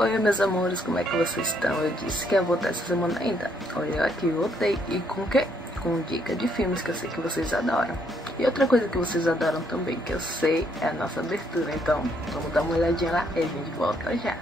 Oi, meus amores, como é que vocês estão? Eu disse que ia voltar essa semana ainda. Olha, eu aqui voltei. E com o quê? Com dica de filmes que eu sei que vocês adoram. E outra coisa que vocês adoram também, que eu sei, é a nossa abertura. Então, vamos dar uma olhadinha lá e a gente volta já.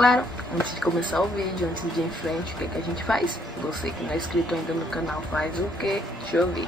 Claro, antes de começar o vídeo, antes de ir em frente, o que, que a gente faz? Você que não é inscrito ainda no canal faz o que? Deixa eu ver.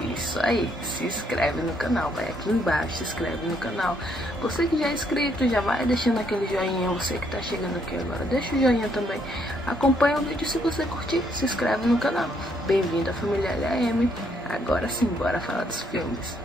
Isso aí, se inscreve no canal, vai aqui embaixo, se inscreve no canal. Você que já é inscrito, já vai deixando aquele joinha, você que tá chegando aqui agora, deixa o joinha também. Acompanha o vídeo se você curtir, se inscreve no canal. Bem-vindo à família LAM. Agora sim, bora falar dos filmes.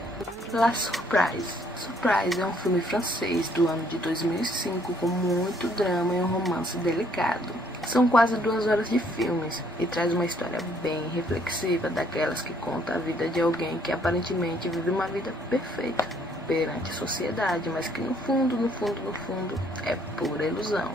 La Surprise. Surprise é um filme francês do ano de 2005 com muito drama e um romance delicado. São quase duas horas de filmes e traz uma história bem reflexiva daquelas que conta a vida de alguém que aparentemente vive uma vida perfeita perante a sociedade, mas que no fundo, no fundo, no fundo é pura ilusão.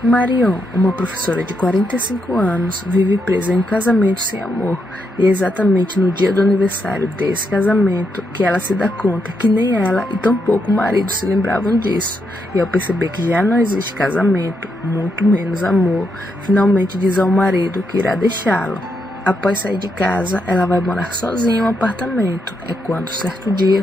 Marion, uma professora de 45 anos, vive presa em um casamento sem amor, e é exatamente no dia do aniversário desse casamento que ela se dá conta que nem ela e tampouco o marido se lembravam disso. E ao perceber que já não existe casamento, muito menos amor, finalmente diz ao marido que irá deixá-lo. Após sair de casa, ela vai morar sozinha em um apartamento. É quando, certo dia,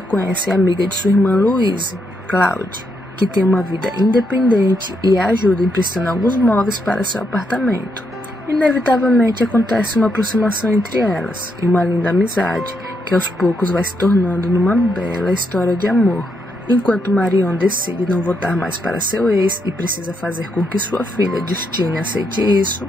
conhece a amiga de sua irmã Louise, Claude que tem uma vida independente e a ajuda emprestando alguns móveis para seu apartamento. Inevitavelmente acontece uma aproximação entre elas e uma linda amizade, que aos poucos vai se tornando numa bela história de amor. Enquanto Marion decide não voltar mais para seu ex e precisa fazer com que sua filha Justine aceite isso,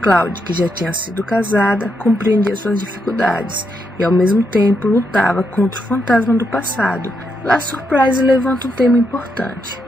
Claude, que já tinha sido casada, compreendia suas dificuldades e ao mesmo tempo lutava contra o fantasma do passado. La Surprise levanta um tema importante.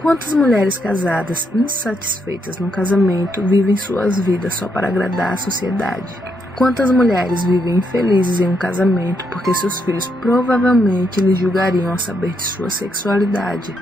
Quantas mulheres casadas insatisfeitas no casamento vivem suas vidas só para agradar a sociedade? Quantas mulheres vivem infelizes em um casamento porque seus filhos provavelmente lhes julgariam a saber de sua sexualidade?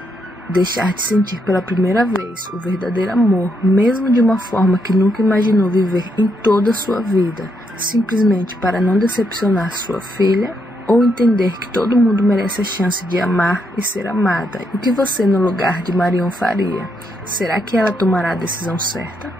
Deixar de sentir pela primeira vez o verdadeiro amor, mesmo de uma forma que nunca imaginou viver em toda a sua vida, simplesmente para não decepcionar sua filha? Ou entender que todo mundo merece a chance de amar e ser amada? O que você, no lugar de Marion, faria? Será que ela tomará a decisão certa?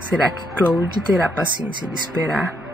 Será que Claude terá paciência de esperar?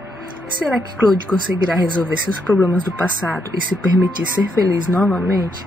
Será que Claude conseguirá resolver seus problemas do passado e se permitir ser feliz novamente?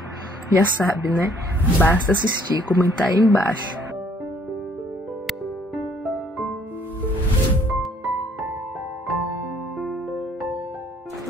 Já sabe, né? Basta assistir e comentar aí embaixo.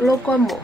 Louco Amor.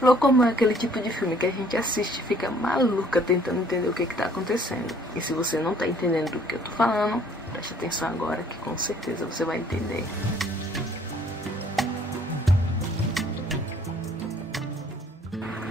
Louco Amor é aquele tipo de filme que a gente assiste e fica maluca tentando entender o que está acontecendo. E se você não está entendendo do que eu tô falando, preste atenção agora que com certeza você vai entender.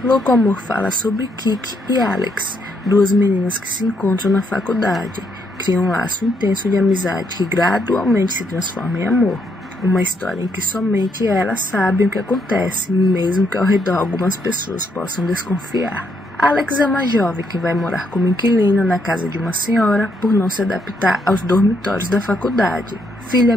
Louco Amor fala sobre Kiki e Alex, duas meninas que se encontram na faculdade, criam um laço intenso de amizade que gradualmente se transforma em amor. Uma história em que somente elas sabem o que acontece, mesmo que ao redor algumas pessoas possam desconfiar. Alex é uma jovem que vai morar como inquilina na casa de uma senhora por não se adaptar aos dormitórios da faculdade. Filha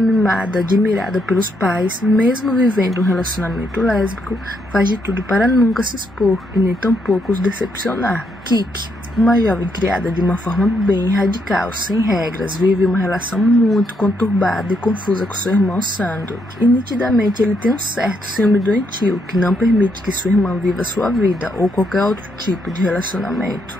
mimada, admirada pelos pais, mesmo vivendo um relacionamento lésbico, faz de tudo para nunca se expor e nem tampouco os decepcionar. Kiki, uma jovem criada de uma forma bem radical, sem regras, vive uma relação muito conturbada e confusa com seu irmão Sando. E nitidamente ele tem um certo ciúme doentio que não permite que sua irmã viva sua vida ou qualquer outro tipo de relacionamento.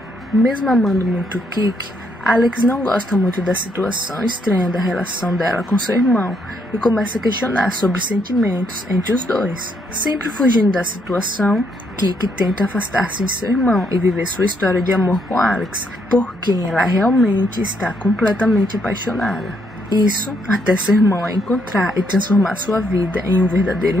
Mesmo amando muito Kik, Alex não gosta muito da situação estranha da relação dela com seu irmão e começa a questionar sobre sentimentos entre os dois. Sempre fugindo da situação, Kiki tenta afastar-se de seu irmão e viver sua história de amor com Alex, por quem ela realmente está completamente apaixonada. Isso até seu irmão a encontrar e transformar sua vida em um verdadeiro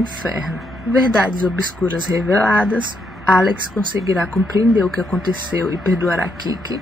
inferno. Verdades obscuras reveladas, Alex conseguirá compreender o que aconteceu e perdoará Kiki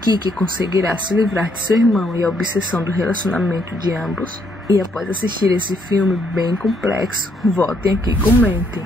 Kiki conseguirá se livrar de seu irmão e a obsessão do relacionamento de ambos? E após assistir esse filme bem complexo, voltem aqui e comentem.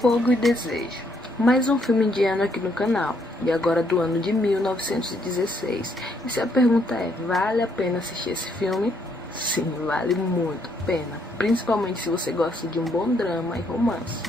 Fogo e Desejo. Mais um filme indiano aqui no canal, e agora do ano de 1916. E se a pergunta é, vale a pena assistir esse filme? Sim, vale muito a pena, principalmente se você gosta de um bom drama e romance.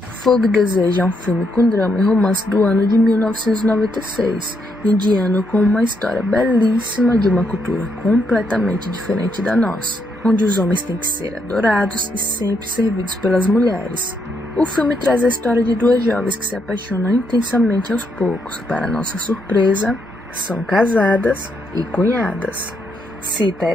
Fogo e Desejo é um filme com drama e romance do ano de 1996, indiano com uma história belíssima de uma cultura completamente diferente da nossa onde os homens têm que ser adorados e sempre servidos pelas mulheres. O filme traz a história de duas jovens que se apaixonam intensamente aos poucos. Para nossa surpresa, são casadas e cunhadas. Sita é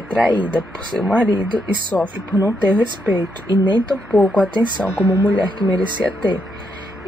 traída por seu marido e sofre por não ter respeito e nem tampouco a atenção como mulher que merecia ter.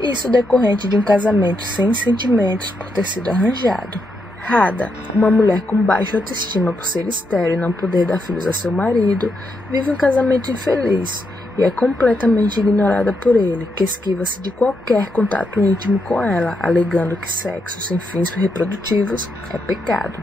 Isso decorrente de um casamento sem sentimentos por ter sido arranjado. Rada, uma mulher com baixa autoestima por ser estéril e não poder dar filhos a seu marido, vive um casamento infeliz e é completamente ignorada por ele, que esquiva-se de qualquer contato íntimo com ela, alegando que sexo sem fins reprodutivos é pecado.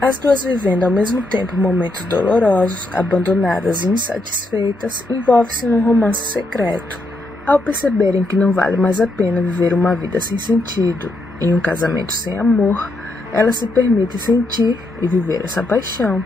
As duas vivendo ao mesmo tempo momentos dolorosos, abandonadas e insatisfeitas, envolve-se num romance secreto. Ao perceberem que não vale mais a pena viver uma vida sem sentido, em um casamento sem amor, ela se permite sentir e viver essa paixão.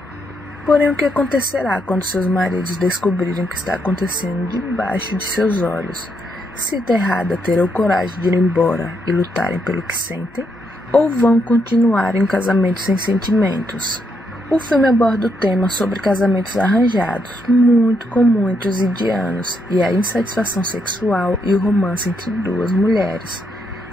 Porém, o que acontecerá quando seus maridos descobrirem o que está acontecendo debaixo de seus olhos? Se errada terão coragem de ir embora e lutarem pelo que sentem? Ou vão continuar em casamento sem sentimentos? O filme aborda o tema sobre casamentos arranjados, muito comum entre os indianos, e a insatisfação sexual e o romance entre duas mulheres.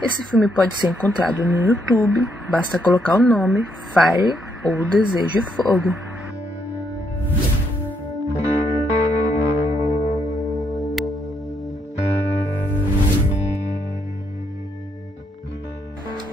Esse filme pode ser encontrado no YouTube, basta colocar o nome Fire ou Desejo de Fogo.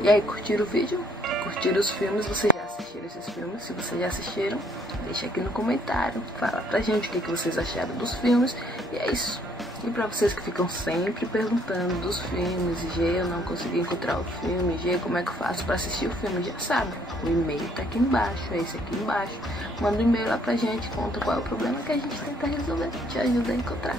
E aí, curtiram o vídeo? Curtiram os filmes? Vocês já assistiram esses filmes? Se vocês já assistiram, deixa aqui no comentário. Fala pra gente o que vocês acharam dos filmes. E é isso. E para vocês que ficam sempre perguntando dos filmes, G, eu não consegui encontrar o filme, G, como é que eu faço para assistir o filme? Já sabe, o e-mail tá aqui embaixo, é esse aqui embaixo. Manda um e-mail lá pra gente, conta qual é o problema que a gente tenta resolver, te ajuda a encontrar,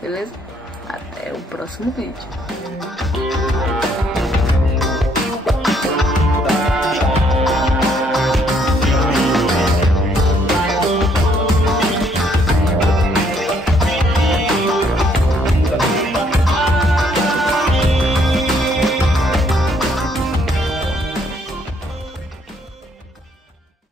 beleza? Até o próximo vídeo.